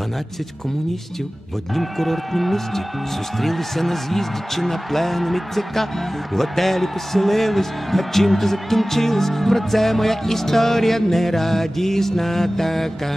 Дванадцять комуністів в однім курортнім місті зустрілися на з'їзді чи на пленумі ЦК. В готелі поселились, а чим то закінчилось? Про це моя історія нерадісна така.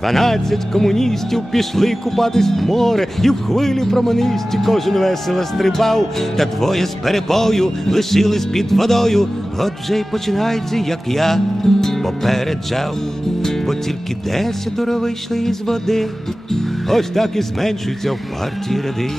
Дванадцять комуністів пішли купатись в море, і в хвилі променисті кожен весело стрибав, та двоє з перепою лишились під водою. От вже й починається, як я попереджав, бо тільки десятеро вийшли із води. Ось так і зменшуються в партії ряди.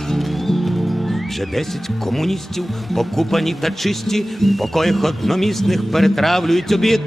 Вже десять комуністів, покупані та чисті, в покоях одномісних перетравлюють обід.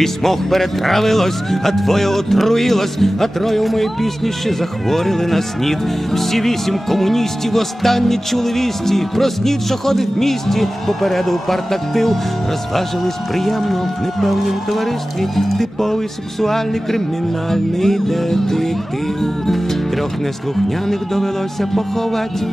Вісьмох перетравилось, а двоє отруїлось, а троє в моїй пісні ще захворіли на снід. Всі вісім комуністів останні чули вісті. Про снід, що ходить в місті, попередив партактив. Розважились приємно в непевнім товаристві. Типовий сексуальний кримінальний детектив. Трьох неслухняних довелося поховати.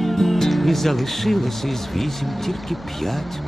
І залишилося із вісім тільки п'ять.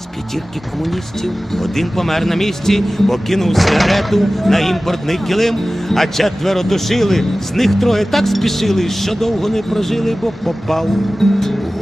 З п'ятірки комуністів один помер на місці, покинув сигарету на імпортний килим, а четверо душили, з них троє так спішили, що довго не прожили, бо попав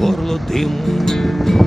горло дим.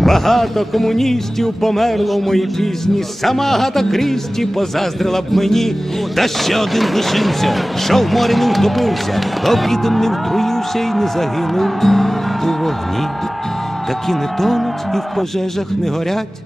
Багато комуністів померло в моїй пісні, сама Гата Крісті позаздрила б мені, та ще один лишився, що в морі не втопився, обідом не втруївся і не загинув у вогні. Такі не тонуть і в пожежах не горять,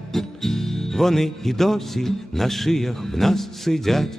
вони і досі на шиях в нас сидять.